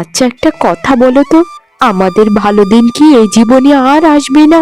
আচ্ছা একটা কথা বলো তো, আমাদের ভালো দিন কি এই জীবনে আর আসবে না?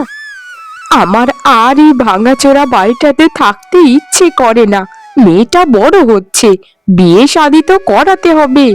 আমার আর এই ভাঙাচোরা বাড়িটাতে থাকতে ইচ্ছে করে না, মেয়েটা বড় হচ্ছে, বিয়ে শাদি তো করাতে হবে।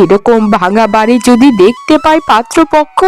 এরকম ভাঙা বাড়ি যদি দেখতে পায় পাত্রপক্ষ,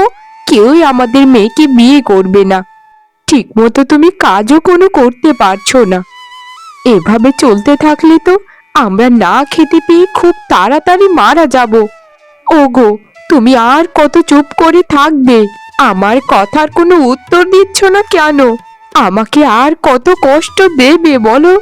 কেউই আমাদের মেয়েকে বিয়ে করবে না। ঠিক মতো তুমি কাজও কোনো করতে পারছ না। এভাবে চলতে থাকলে তো আমরা না খেতে পেয়ে খুব তাড়াতাড়ি মারা যাব। ওগো, তুমি আর কত চুপ করে থাকবে? আমার কথার কোনো উত্তর দিচ্ছ না কেন? আমাকে আর কত কষ্ট দেবে, বলো?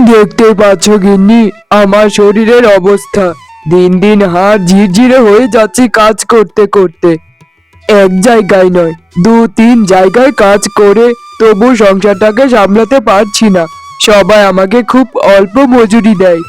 দেখতে পাচ্ছ গিন্নি, আমার শরীরের অবস্থা। দিন দিন হাড় ঝিরঝিরে হয়ে যাচ্ছে কাজ করতে করতে। এক জায়গায় নয়, দু তিন জায়গায় কাজ করে তবু সংসারটাকে সামলাতে পারছি না। সবাই আমাকে খুব অল্প মজুরি দেয়।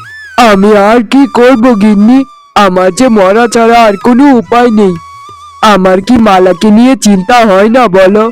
আমি আর কি করব গিন্নি? আমার যে মরা ছাড়া আর কোনো উপায় নেই। আমার কি মালাকে নিয়ে চিন্তা হয় না বলো?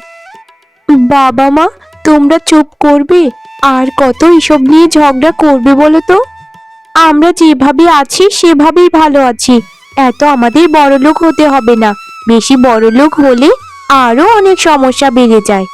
বাবা মা তোমরা চুপ করবে। আর কত এসব নিয়ে ঝগড়া করবে বলো তো? আমরা যেভাবে আছি সেভাবেই ভালো আছি। এত আমাদের বড়লোক হতে হবে না। বেশি বড়লোক হলে আরও অনেক সমস্যা বেড়ে যায়।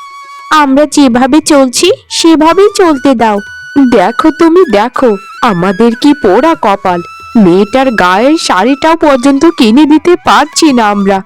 আমরা যেভাবে চলছি সেভাবেই চলতে দাও। দেখো তুমি দেখো। আমাদের কি পোড়া কপাল। মেয়েটার গায়ের শাড়িটাও পর্যন্ত কিনে দিতে পারছি না আমরা।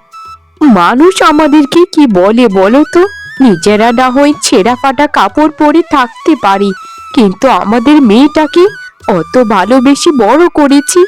মানুষ আমাদেরকে কি বলে বলো তো? নিজেরা না হয় ছেঁড়া ফাটা কাপড় পরে থাকতে পারি, কিন্তু আমাদের মেয়েটাকে অত ভালোবেসে বড় করেছি,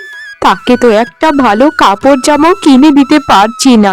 তাকে তো একটা ভালো কাপড় জামাও কিনে দিতে পারছি না।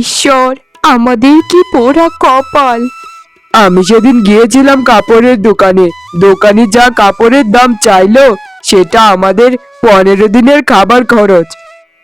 ঈশ্বর, আমাদের কি পোড়া কপাল। আমি সেদিন গিয়েছিলাম কাপড়ের দোকানে দোকানে যা কাপড়ের দাম চাইলো সেটা আমাদের পনেরো দিনের খাবার খরচ।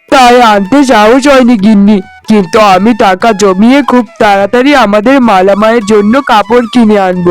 তাই আনতে সাহস হয়নি গিন্নি, কিন্তু আমি টাকা জমিয়ে খুব তাড়াতাড়ি আমাদের মালামায়ের জন্য কাপড় কিনে আনব।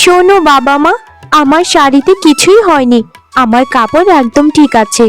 শোনো বাবা মা, আমার শাড়িতে কিছুই হয়নি, আমার কাপড় একদম ঠিক আছে।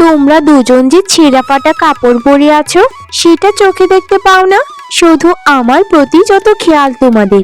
তোমরা দুজন যে ছেঁড়া ফাটা কাপড় পরে আছো, সেটা চোখে দেখতে পাও না, শুধু আমার প্রতি যত খেয়াল তোমাদের।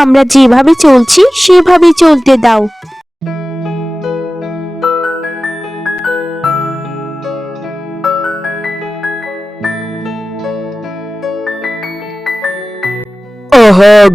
আমরা যেভাবে চলছি সেভাবে চলতে দাও।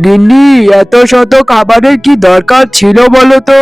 গিন্নি, এত শত খাবারের কি দরকার ছিল বলো তো?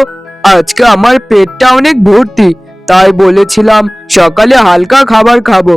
আজকে আমার পেটটা অনেক ভর্তি, তাই বলেছিলাম সকালে হালকা খাবার খাব।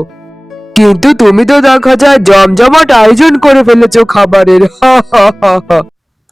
কিন্তু তুমি তো দেখা যায় জমজমাট আয়োজন করে ফেলেছো খাবারের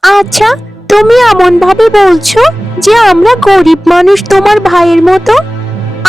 আচ্ছা তুমি এমন ভাবে বলছো যে আমরা গরিব মানুষ তোমার ভাইয়ের মতো?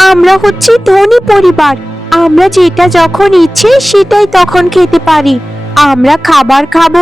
আমরা হচ্ছি ধনী পরিবার, আমরা যেটা যখন ইচ্ছে সেটাই তখন খেতে পারি। আমরা খাবার খাব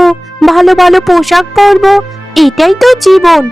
ভালো ভালো পোশাক পরবো এটাই তো জীবন।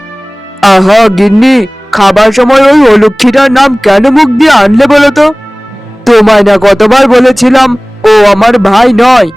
আহা গিন্নি খাবার সময় ওই অলক্ষীটার নাম কেন মুখ দিয়ে আনলে বলো তো? তোমায় না কতবার বলেছিলাম ও আমার ভাই নয়।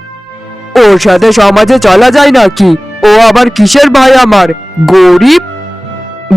ওর সাথে সমাজে চলা যায় নাকি? ও আবার কিসের ভাই আমার? গরিব?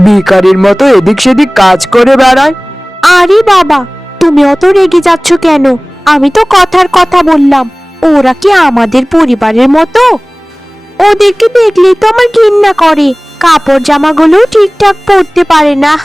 ভিখারির মতো এদিক সেদিক কাজ করে বেড়ায়? আরে বাবা তুমি অত রেগে যাচ্ছ কেন? আমি তো কথার কথা বললাম। ওরা কি আমাদের পরিবারের মতো? ওদেরকে দেখলেই তো আমার ঘৃণা করে। কাপড় জামাগুলো ঠিকঠাক পরতে পারে না।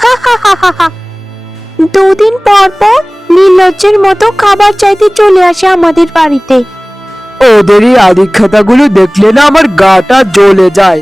দুদিন পর পর নির্লজ্জের মতো খাবার চাইতে চলে আসে আমাদের বাড়িতে। ওদের এই আদিক্ষতাগুলো দেখলে না আমার গাটা জ্বলে যায়।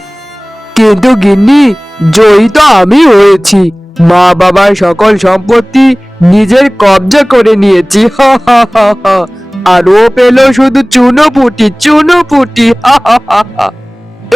কিন্তু গিন্নি, জয়ী তো আমি হয়েছি। মা বাবার সকল সম্পত্তি নিজের কবজা করে নিয়েছি। হা হা হা হা। আর ও পেল শুধু চুনো পুটি চুনো পুটি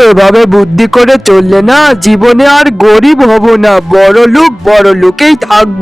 এভাবে বুদ্ধি করে চললে না জীবনে আর গরিব হব না বড় লোক বড় লোকেই থাকব।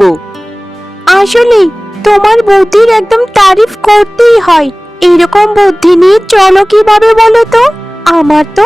আসলে তোমার বুদ্ধির একদম তারিফ করতেই হয়। এরকম বুদ্ধি নিয়ে চলো কীভাবে বলো তো? আমার তো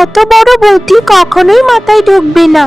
অত বড় বুদ্ধি কখনোই মাথায় ঢুকবে না।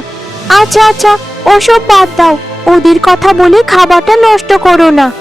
আচ্ছা আচ্ছা ওসব বাদ দাও। ওদের কথা বলে খাবারটা নষ্ট করো না।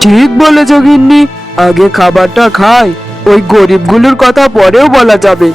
ঠিক বলেছ গিন্নি। আগে খাবারটা খাই, ওই গরিবগুলোর কথা পরেও বলা যাবে।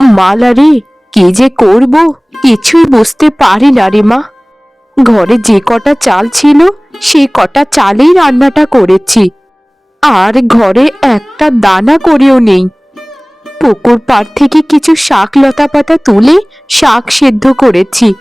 মালারে, কি যে করব? কিছুই বুঝতে পারি না রে মা। ঘরে যে কটা চাল ছিল, সে কটা চালেই রান্নাটা করেছি। আর ঘরে একটা দানা করেও নেই। পুকুর পাড় থেকে কিছু শাক লতা পাতা তুলে শাক সেদ্ধ করেছি।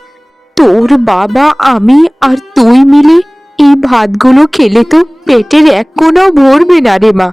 তোর বাবা, আমি আর তুই মিলে এই ভাতগুলো খেলে তো পেটের এক কোনাও ভরবে না রে মা।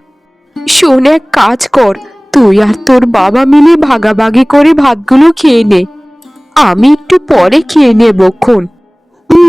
শোন এক কাজ কর, তুই আর তোর বাবা মিলে ভাগাভাগি করে ভাতগুলো খেয়ে নে। আমি একটু পরে খেয়ে নেবক্ষণ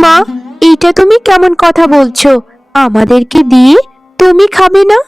মা এটা তুমি কেমন কথা বলছো? আমাদেরকে দিয়ে তুমি খাবে না?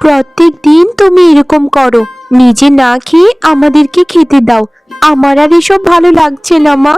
প্রত্যেক দিন তুমি এরকম করো, নিজে না খেয়ে আমাদেরকে খেতে দাও। আমার আর এসব ভালো লাগছে না মা।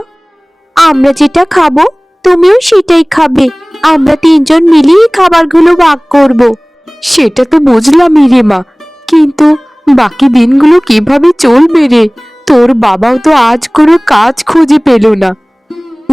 আমরা যেটা খাব, তুমিও সেটাই খাবে। আমরা তিনজন মিলেই খাবারগুলো ভাগ করব। সেটা তো বুঝলামই রে মা। কিন্তু বাকি দিনগুলো কীভাবে চলবে রে? তোর বাবাও তো আজ কোনো কাজ খুঁজে পেল না।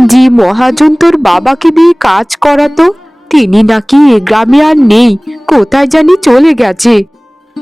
যে মহাজন তোর বাবাকে দিয়ে কাজ করাতো, তিনি নাকি এ গ্রামে আর নেই, কোথায় জানি চলে গেছে।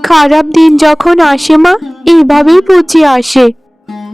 খারাপ দিন যখন আসে মা, এভাবেই বুঝে আসে।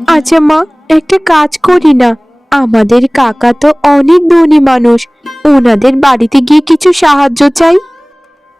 আচ্ছা মা, একটা কাজ করি না। আমাদের কাকা তো অনেক ধনী মানুষ। ওনাদের বাড়িতে গিয়ে কিছু সাহায্য চাই।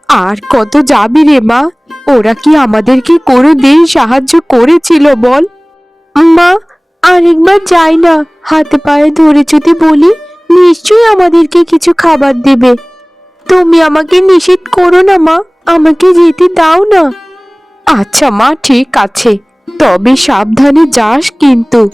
আর কত যাবি রে মা? ওরা কি আমাদেরকে কোনো দিন সাহায্য করেছিল বল? মা, আরেকবার যাই না। হাতে পায়ে ধরে যদি বলি, নিশ্চয়ই আমাদেরকে কিছু খাবার দেবে। তুমি আমাকে নিষেধ করো না মা, আমাকে যেতে দাও না। আচ্ছা মা, ঠিক আছে। তবে সাবধানে যাস কিন্তু।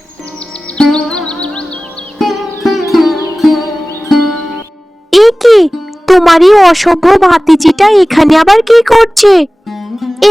এ কি? তোমার এই অসভ্য ভাতিজিটা এখানে আবার কি করছে?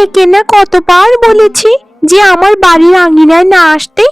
একে না কতবার বলেছি যে আমার বাড়ির আঙিনায় না আসতে?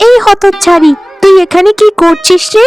এই হতচ্ছাড়ি, তুই এখানে কি করছিস রে?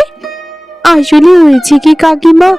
আসলে হয়েছে কি কাকিমা,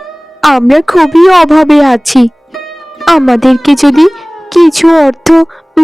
আমরা খুবই অভাবে আছি। আমাদেরকে যদি কিছু অর্থ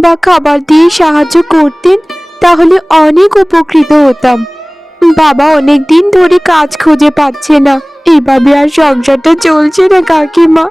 বা খাবার দিয়ে সাহায্য করতেন, তাহলে অনেক উপকৃত হতাম। বাবা অনেক দিন ধরে কাজ খুঁজে পাচ্ছে না। এভাবে আর সংসারটা চলছে না কাকিমা।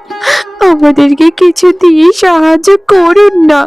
আমাদেরকে কিছু দিয়ে সাহায্য করুন না।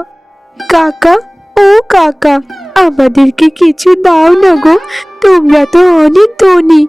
কাকা, ও কাকা, আমাদেরকে কিছু দাও না গো, তোমরা তো অনেক ধনী।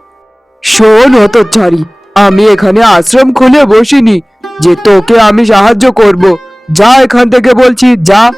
শোন হতচ্ছাড়ি আমি এখানে আশ্রম খুলে বসিনি, যে তোকে আমি সাহায্য করব। যা এখান থেকে বলছি, যা।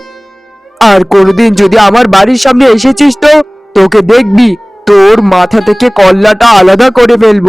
আর কোনোদিন যদি আমার বাড়ির সামনে এসেছিস তো, তোকে দেখবি। তোর মাথা থেকে কল্লাটা আলাদা করে ফেলব।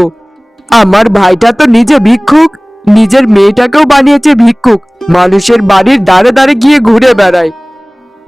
আমার ভাইটা তো নিজে ভিক্ষুক নিজের মেয়েটাকেও বানিয়েছে ভিক্ষুক মানুষের বাড়ির দাঁড়ে দাঁড়ে গিয়ে ঘুরে বেড়ায়।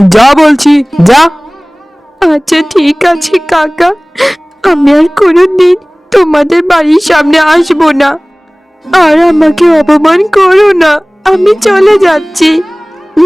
যা বলছি যা। আচ্ছা ঠিক আছে কাকা। আমি আর কোনোদিন তোমাদের বাড়ির সামনে আসব না। আর আমাকে অপমান করো না। আমি চলে যাচ্ছি।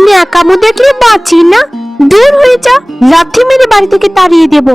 ন্যাকামো দেখলে বাঁচি না। দূর হয়ে যা। লাথি মেরে বাড়ি থেকে তাড়িয়ে দেব।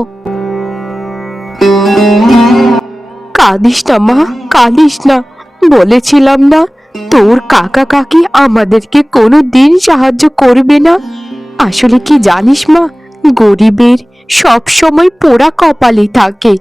কাঁদিস না, মা, কাঁদিস না। বলেছিলাম না, তোর কাকা কাকি আমাদেরকে কোনো দিন সাহায্য করবে না। আসলে কি জানিস, মা, গরিবের সব সময় পোড়া কপালই থাকে।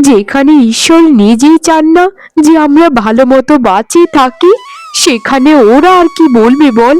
যেখানে ঈশ্বর নিজেই চান না যে আমরা ভালো মতো বাঁচিয়ে থাকি, সেখানে ওরা আর কি বলবে বল?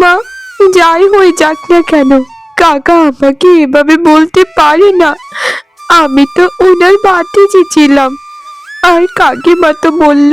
মা, যাই হয়ে যাক না কেন, কাকা আমাকে এভাবে বলতে পারে না। আমি তো ওনার বাতিজি ছিলাম আর কাকিমা তো বলল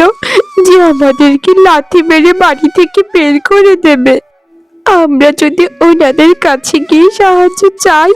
যে আমাদেরকে লাথি মেরে বাড়ি থেকে বের করে দেবে। আমরা যদি ওনাদের কাছে গিয়ে সাহায্য চাই,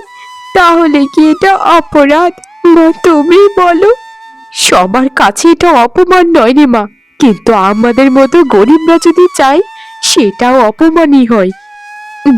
তাহলে কি এটা অপরাধ? মা, তুমি বলো। সবার কাছে এটা অপমান নয় রে মা, কিন্তু আমাদের মতো গরিবরা যদি চাই সেটাও অপমানই হয়।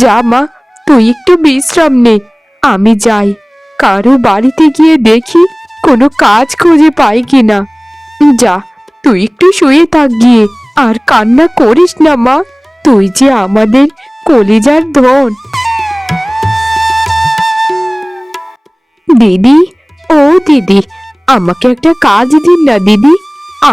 যা মা, তুই একটু বিশ্রাম নে, আমি যাই। কারও বাড়িতে গিয়ে দেখি কোনো কাজ খুঁজে পাই কিনা। যা, তুই একটু শুয়ে থাক গিয়ে, আর কান্না করিস না মা, তুই যে আমাদের কলিজার ধন। দিদি, ও দিদি, আমাকে একটা কাজ দিন না দিদি,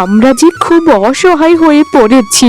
আমরা যে খুব অসহায় হয়ে পড়েছি।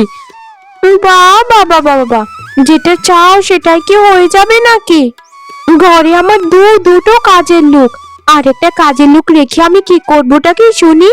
বাবা বাবা বাবা, যেটা চাও সেটাই কি হয়ে যাবে নাকি? ঘরে আমার দু দুটো কাজের লোক। আর একটা কাজের লোক রেখে আমি কি করবোটা কি শুনি?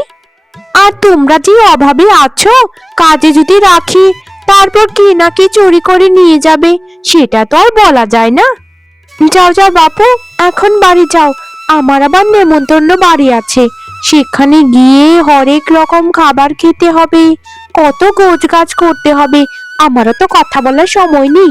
আর তোমরা যে অভাবে আছো, কাজে যদি রাখি, তারপর কি না কি চুরি করে নিয়ে যাবে, সেটা তো আর বলা যায় না। যাও যাও বাপু, এখন বাড়ি যাও। আমার আবার নেমন্তন্ন বাড়ি আছে। সেখানে গিয়ে হরেক রকম খাবার খেতে হবে। কত গোছ গাছ করতে হবে। আমারও তো কথা বলার সময় নেই।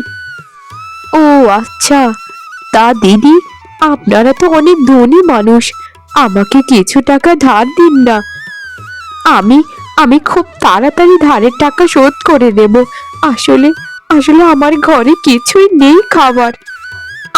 ও আচ্ছা। তা দিদি, আপনারা তো অনেক ধনী মানুষ, আমাকে কিছু টাকা ধার দিন না। আমি আমি খুব তাড়াতাড়ি ধারের টাকা শোধ করে দেব। আসলে আসলে আমার ঘরে কিছুই নেই খাবার।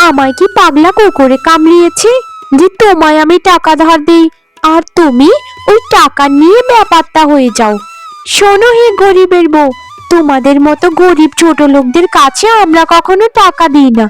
আমায় কি পাগলা কুকুরে কামড়িয়েছে যে তোমায় আমি টাকা ধার দেই? আর তুমি ওই টাকা নিয়ে ব্যাপারটা হয়ে যাও। শোনো হে গরিবের বউ, তোমাদের মতো গরিব ছোট লোকদের কাছে আমরা কখনো টাকা দিই না।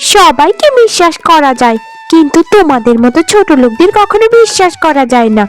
সবাইকে বিশ্বাস করা যায়, কিন্তু তোমাদের মতো ছোট লোকদের কখনো বিশ্বাস করা যায় না।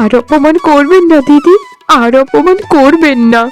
আর অপমান করবেন না, দিদি, আর অপমান করবেন না।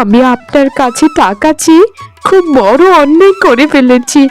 আমি আপনার কাছে টাকা চেয়ে খুব বড় অন্যায় করে ফেলেছি।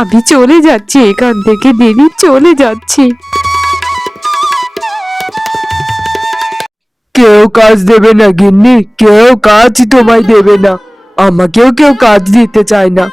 আমি চলে যাচ্ছি, এখান থেকে দিদি চলে যাচ্ছি। কেউ কাজ দেবে না, গিন্নি, কেউ কাজ তোমায় দেবে না। আমাকেও কেউ কাজ দিতে চায় না।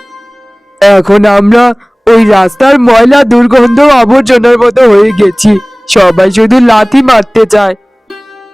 এখন আমরা ওই রাস্তার ময়লা দুর্গন্ধ আবর্জনার মতো হয়ে গেছি। সবাই শুধু লাথি মারতে চায়।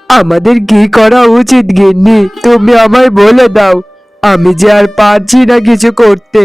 আমাদের কি করা উচিত, গিন্নি? তুমি আমায় বলে দাও, আমি যে আর পারছি না কিছু করতে।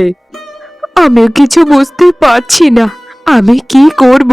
আমিও কিছু বুঝতে পারছি না, আমি কি করব?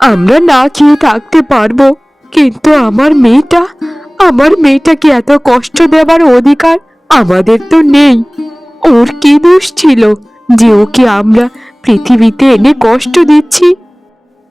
আমরা না খেয়ে থাকতে পারব, কিন্তু আমার মেয়েটা, আমার মেয়েটাকে এত কষ্ট দেবার অধিকার আমাদের তো নেই। ওর কি দোষ ছিল? যে ওকে আমরা পৃথিবীতে এনে কষ্ট দিচ্ছি।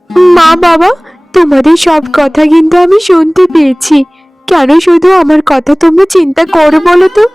মা বাবা তোমাদের সব কথা কিন্তু আমি শুনতে পেয়েছি। কেন শুধু আমার কথা তোমরা চিন্তা করো বলো তো?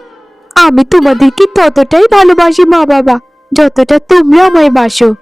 আমি তোমাদেরকে ততটাই ভালোবাসি, মা বাবা, যতটা তোমরা আমায় বাসো।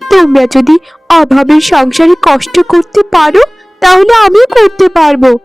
তোমরা যদি অভাবের সংসারে কষ্ট করতে পারো, তাহলে আমিও করতে পারব।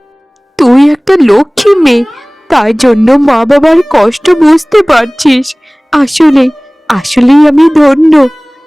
তুই একটা লক্ষ্মী মেয়ে, তাই জন্য মা বাবার কষ্ট বুঝতে পারছিস। আসলে আসলেই আমি ধন্য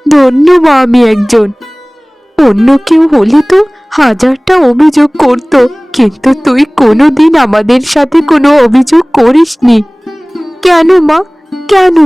ধন্য মা আমি একজন। অন্য কেউ হলে তো হাজারটা অভিযোগ করত, কিন্তু তুই কোনোদিন আমাদের সাথে কোনো অভিযোগ করিসনি। কেন মা? কেন?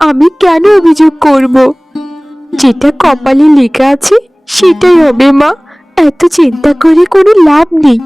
আমি কেন অভিযোগ করব? যেটা কপালে লেখা আছে সেটাই হবে মা, এত চিন্তা করে কোনো লাভ নেই।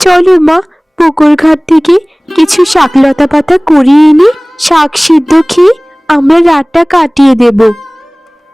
চলো মা, পুকুর ঘাট থেকে কিছু শাকলতা পাতা কুড়িয়ে এনে শাক সিদ্ধ খেয়ে আমরা রাতটা কাটিয়ে দেব।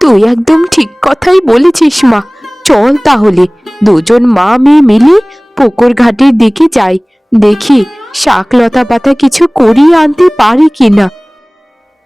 তুই একদম ঠিক কথাই বলেছিস মা। চল তাহলে দুজন মা মেয়ে মিলে পুকুর ঘাটের দিকে যাই। দেখি শাকলতা পাতা কিছু করিয়ে আনতে পারি কিনা।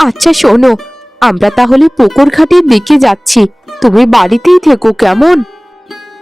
আচ্ছা শোনো আমরা তাহলে পুকুর ঘাটের দিকে যাচ্ছি। তুমি বাড়িতেই থেকো কেমন?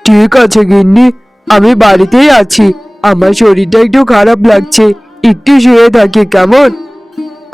ঠিক আছে গিন্নি আমি বাড়িতেই আছি। আমার শরীরটা একটু খারাপ লাগছে। একটু শুয়ে থাকি কেমন?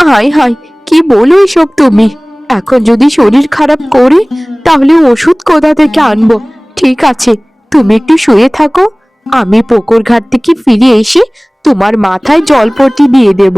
হাই হাই কি বলো এসব তুমি? এখন যদি শরীর খারাপ করে, তাহলে ওষুধ কোথা থেকে আনব? ঠিক আছে, তুমি একটু শুয়ে থাকো। আমি পুকুর ঘাট থেকে ফিরে এসে তোমার মাথায় জলপট্টি দিয়ে দেব।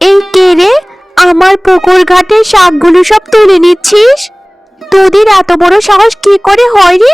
এই কে রে? আমার পুকুর ঘাটের শাকগুলো সব তুলে নিচ্ছিস? তোদের এত বড় সাহস কি করে হয় রে?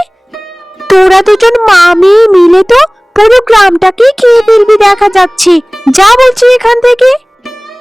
তোরা দুজন মা মেয়ে মিলে তো পুরো গ্রামটাকে খেয়ে ফেলবি দেখা যাচ্ছে। যা বলছি এখান থেকে।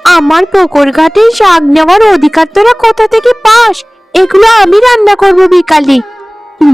আমার পুকুর ঘাটে শাক নেওয়ার অধিকার তোরা কোথা থেকে পাস? এগুলো আমি রান্না করব বিকালে।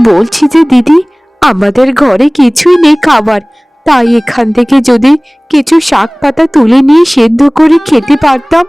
বলছি যে, দিদি, আমাদের ঘরে কিছুই নেই খাবার। তাই এখান থেকে যদি কিছু শাক পাতা তুলে নিয়ে সেদ্ধ করে খেতে পারতাম,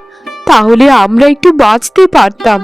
তাহলে আমরা একটু বাঁচতে পারতাম।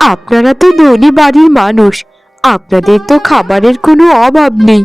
আপনারা তো ধনী বাড়ির মানুষ। আপনাদের তো খাবারের কোনো অভাব নেই।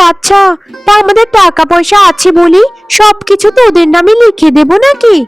আচ্ছা তা আমাদের টাকা পয়সা আছে বলেই সবকিছু তোদের নামে লিখে দেব নাকি?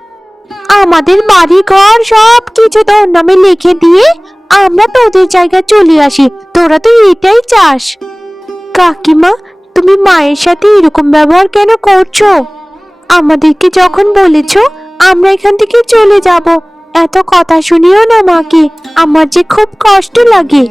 আমাদের বাড়ি ঘর সব কিছু তোর নামে লিখে দিয়ে আমরা তোদের জায়গায় চলে আসি। তোরা তো এটাই চাস। কাকিমা, তুমি মায়ের সাথে এরকম ব্যবহার কেন করছ? আমাদেরকে যখন বলেছ, আমরা এখান থেকে চলে যাব। এত কথা শুনিও না মাকে। আমার যে খুব কষ্ট লাগে।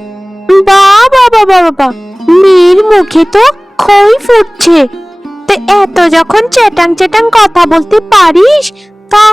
বা বাবা বাবা মেয়ের মুখে তো খই ফুটছে। তো এত যখন চেটাং চেটাং কথা বলতে পারিস, তা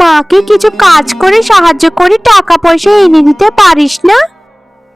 মাকে কিছু কাজ করে সাহায্য করে টাকা পয়সা এনে দিতে পারিস না?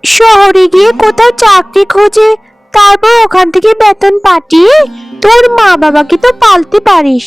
শহরে গিয়ে কোথাও চাকরি খোঁজে, তারপর ওখান থেকে বেতন পাঠিয়ে তোর মা বাবাকে তো পালতে পারিস।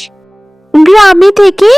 গ্রামে থেকে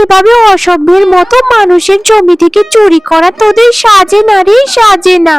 এভাবে অসভ্যের মতো মানুষের জমি থেকে চুরি করা তোদের সাজে না রে, সাজে না।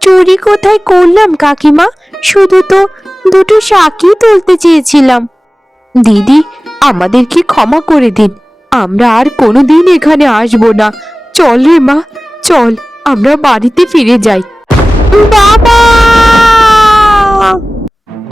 চুরি কোথায় করলাম, কাকিমা? শুধু তো দুটো শাকই তুলতে চেয়েছিলাম। দিদি, আমাদেরকে ক্ষমা করে দিন। আমরা আর কোনোদিন এখানে আসব না। চল রে মা, চল, আমরা বাড়িতে ফিরে যাই।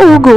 ওগো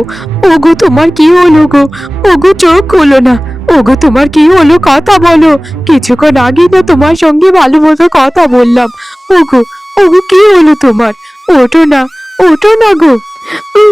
ওগো, তোমার কি হলো গো? ওগো, চোখ হলো না। ওগো, তোমার কি হলো কথা বলো। কিছুক্ষণ আগে না তোমার সঙ্গে ভালো মতো কথা বললাম। ওগো ওগো, কি হলো তোমার? ওঠো না ওঠো না গো।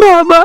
বাবা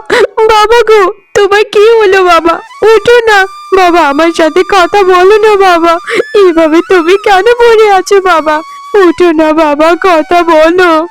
বাবা গো, তোমার কি হলো বাবা? ওঠো না। বাবা, আমার সাথে কথা বলো না বাবা। এভাবে তুমি কেন পড়ে আছো বাবা? ওঠো না বাবা, কথা বলো।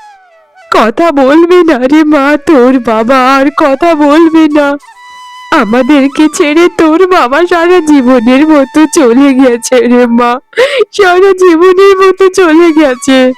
কথা বলবে না রে মা তোর বাবা, আর কথা বলবে না। আমাদেরকে ছেড়ে তোর বাবা সারা জীবনের মতো চলে গেছে রে মা। সারা জীবনের মতো চলে গেছে।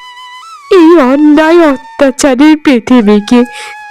এই অন্যায় অত্যাচারের পৃথিবীকে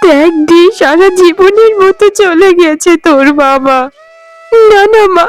ত্যাগ দিয়ে সারা জীবনের মতো চলে গেছে তোর বাবা। না না, মা,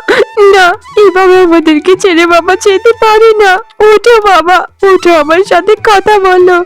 না, এভাবে আমাদেরকে ছেড়ে বাবা যেতে পারে না। ওঠো বাবা, ওঠো আমার সাথে কথা বলো।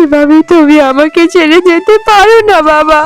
এভাবে তুমি আমাকে ছেড়ে যেতে পারো না বাবা।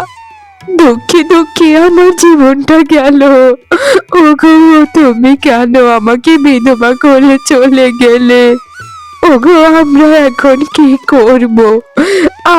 দুঃখে দুঃখে আমার জীবনটা গেল। ওগো, তুমি কেন আমাকে বিধবা করে চলে গেলে? ওগো, আমরা এখন কি করব?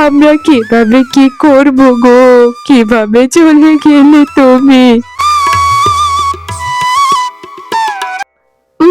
আমরা কীভাবে কি করব গো? কীভাবে চলে গেলে তুমি?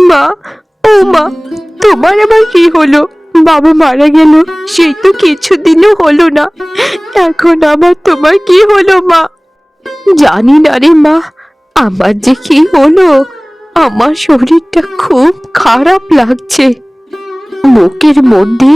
মা, ও মা, তোমার আবার কি হলো? বাবা মারা গেল, সেই তো কিছুদিনও হলো না। এখন আবার তোমার কি হলো, মা? জানি না রে মা, আমার যে কি হলো? আমার শরীরটা খুব খারাপ লাগছে। বুকের মধ্যে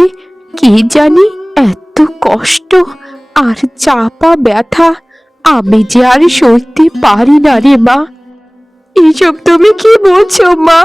কি জানি এত কষ্ট আর চাপা ব্যথা, আমি যে আর সইতে পারি না রে মা। এসব তুমি কি বলছো মা?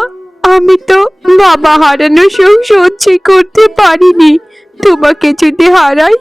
আমি তো বাবা হারানো সুখ সহ্য করতে পারিনি। তোমাকে যদি হারাই,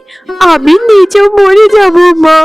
আমি নিজেও মরে যাব মা।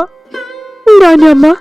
না না মা,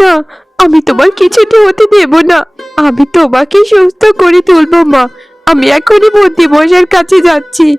না, আমি তোমার কিছুতে হতে দেব না। আমি তোমাকে সুস্থ করে তুলবো মা। আমি এখনই বুদ্ধি মশাইয়ের কাছে যাচ্ছি।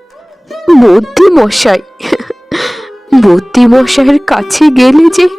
বুদ্ধি মশাই বুদ্ধি মশাইয়ের কাছে গেলে যে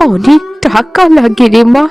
অনেক টাকা লাগে রে মা।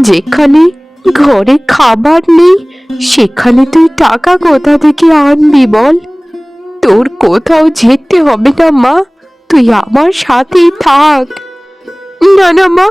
যেখানে ঘরে খাবার নেই, সেখানে তুই টাকা কোথা থেকে আনবি বল? তোর কোথাও যেতে হবে না মা। তুই আমার সাথেই থাক। না না মা,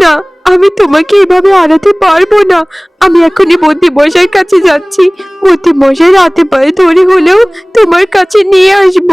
না। আমি তোমাকে এভাবে হারাতে পারব না। আমি এখনই বুদ্ধি মশাইয়ের কাছে যাচ্ছি। বুদ্ধি মশাই রাতে পায়ে ধরে হলেও তোমার কাছে নিয়ে আসব।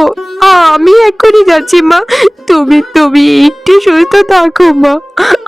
আমি এখনই যাচ্ছি, মা। তুমি তুমি একটু সুস্থ থাকো, মা।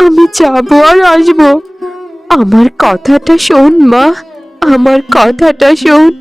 আমি যাব আর আসব। আমার কথাটা শোন, মা। আমার কথাটা শোন।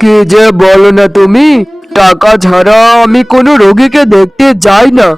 কি যে বলো না তুমি? টাকা ছাড়া আমি কোনো রোগীকে দেখতে যাই না।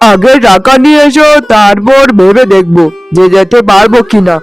আগে টাকা নিয়ে এসো, তারপর ভেবে দেখব যে যেতে পারব কিনা।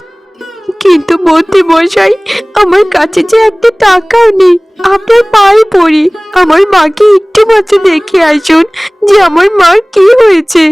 কিন্তু বুদ্ধি মশাই, আমার কাছে যে একটা টাকাও নেই আপনার পায়ে পড়ি। আমার মাকে একটু মাত্র দেখে আসুন যে আমার মার কি হয়েছে।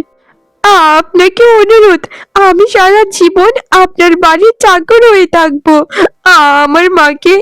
আপনাকে অনুরোধ, আমি সারা জীবন আপনার বাড়ির চাকর হয়ে থাকব। আমার মাকে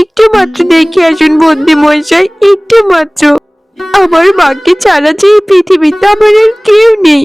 একটু মাত্র দেখে আসুন বন্দি মশাই একটু মাত্র আমার মাকে ছাড়া যে পৃথিবীতে আমার আর কেউ নেই।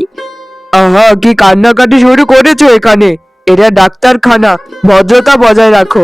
আহা, কি কান্নাকাটি শুরু করেছ এখানে? এটা ডাক্তারখানা, ভদ্রতা বজায় রাখো।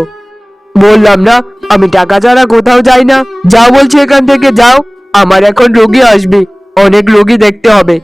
বললাম না, আমি টাকা ছাড়া কোথাও যাই না। যাও বলছি এখান থেকে যাও, আমার এখন রোগী আসবে, অনেক রোগী দেখতে হবে।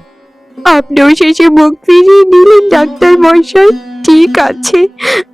আপনিও শেষে মুখ ফিরিয়ে নিলেন ডাক্তার মশাই। ঠিক আছে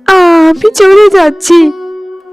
আমি চলে যাচ্ছি।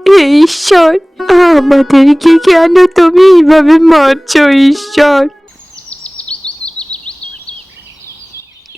হে ঈশ্বর আমাদেরকে কেন তুমি এইভাবে মারছো ঈশ্বর?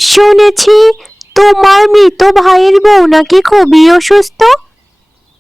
শুনেছি তোমার মৃত ভাইয়ের বউ নাকি খুবই অসুস্থ?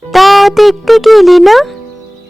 তা দেখতে গেলি না?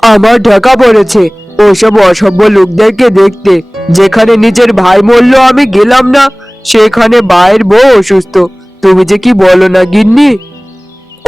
আমার ঢাকা পড়েছে। ওসব অসভ্য লোকদেরকে দেখতে, যেখানে নিজের ভাই মরল আমি গেলাম না। সেখানে ভাইয়ের বউ অসুস্থ। তুমি যে কি বলো না, গিন্নি?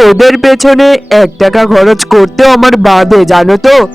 ওদের পেছনে এক টাকা খরচ করতেও আমার বাদে জানো তো?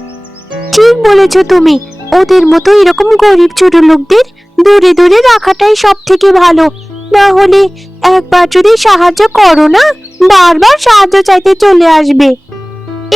ঠিক বলেছ তুমি। ওদের মতো এরকম গরিব ছোট লোকদের দূরে দূরে রাখাটাই সব থেকে ভালো। না হলে একবার যদি সাহায্য করো না, বারবার সাহায্য চাইতে চলে আসবে।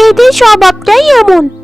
এদের স্বভাবটাই এমন।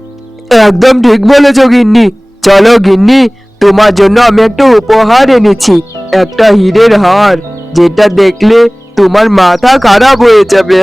একদম ঠিক বলেছ গিন্নি। চলো গিন্নি, তোমার জন্য আমি একটা উপহার এনেছি, একটা হীরের হার, যেটা দেখলে তোমার মাথা খারাপ হয়ে যাবে।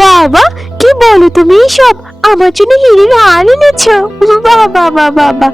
বাবা, কি বলো তুমি সব আমার জন্য হিরের হার এনেছো। বাবা বাবা বাবা,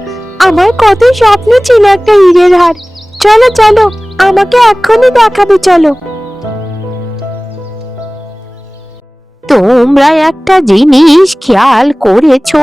আমার কত স্বপ্ন ছিল একটা হীরের হার। চলো চলো, আমাকে এক্ষুনি দেখাবে, চলো। তোমরা একটা জিনিস খেয়াল করেছ?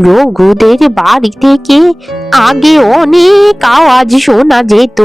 রঘুদের বাড়ি থেকে আগে অনেক আওয়াজ শোনা যেত।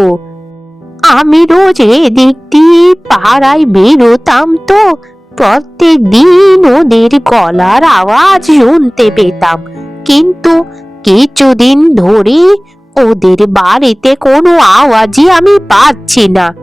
আমি রোজ দিয়ে পাড়ায় বেরোতাম তো, প্রত্যেক দিন ওদের গলার আওয়াজ শুনতে পেতাম। কিন্তু কিছুদিন ধরে ওদের বাড়িতে কোনো আওয়াজই আমি পাচ্ছি না।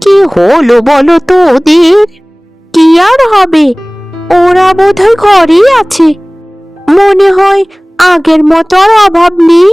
কি হলো বলো তো ওদের? কি আর হবে? ওরা বোধহয় ঘরেই আছে। মনে হয় আগের মতো আর অভাব নেই,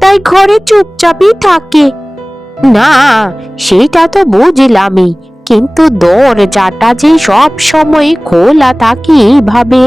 তাই ঘরে চুপচাপই থাকে। না সেটা তো বুঝলামই, কিন্তু দরজাটা যে সব সময় খোলা থাকে এইভাবে,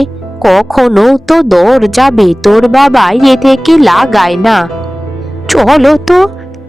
কখনো তো দরজা ভেতর বা বাইরে থেকে লাগায় না। চলো তো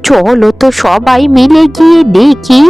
চলো তো সবাই মিলে গিয়ে দেখি,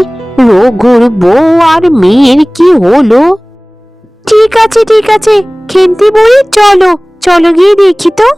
রঘুর বউ আর মেয়ের কি হলো। ঠিক আছে ঠিক আছে। খেন্তি বই চলো চলো গিয়ে দেখি তো।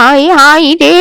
আয় আয় রে,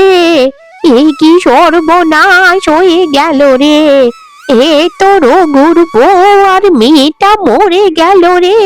এই কি সর্বনাশ হয়ে গেল রে। এ তো রঘুর বউ আর মেয়েটা মরে গেল রে।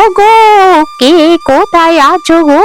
ওগো, কে কোথায় আছো গো?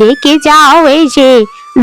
দেখে যাও এসে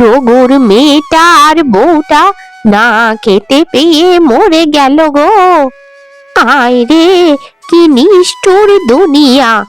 রঘুর মেয়েটা আর বউটা না খেতে পেয়ে মরে গেল গো। আয় রে, কি নিষ্ঠুর দুনিয়া।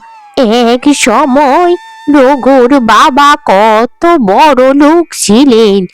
এক সময় রঘুর বাবা কত বড় লোক ছিলেন।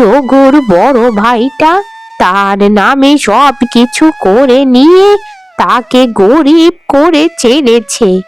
রঘুর বড় ভাইটা তার নামে সব কিছু করে নিয়ে তাকে গরিব করে ছেড়েছে।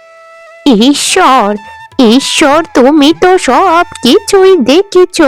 ঈশ্বর ঈশ্বর, তুমি তো সব কিছুই দেখেছ।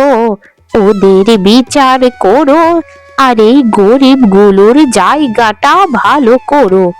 ওদের বিচার করো আর এই গরিবগুলোর জায়গাটা ভালো করো।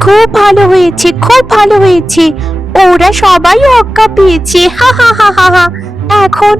খুব ভালো হয়েছে, খুব ভালো হয়েছে। ওরা সবাই অক্কা পেয়েছে, হা হা হা হা হা। এখন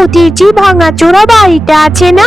ওদের যে ভাঙাচোরা বাড়িটা আছে না,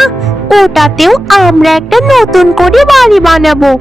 ওটাতেও আমরা একটা নতুন করে বাড়ি বানাবো।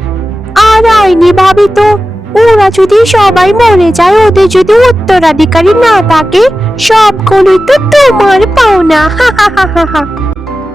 আর আইনি ভাবি তো ওরা যদি সবাই মরে যায়, ওদের যদি উত্তরাধিকারী না থাকে সবগুলোই তো তোমার পাওনা। হা হা হা হা হা।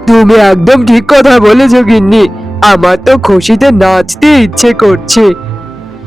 তুমি একদম ঠিক কথা বলেছ, গিন্নি। আমার তো খুশিতে নাচতে ইচ্ছে করছে।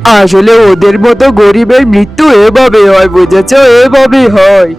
আসলে ওদের মতো গরিবের মৃত্যু এভাবে হয়, বুঝেছ? এভাবে হয়।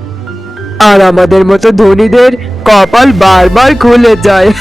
আর আমাদের মতো ধনীদের কপাল বারবার খুলে যায়।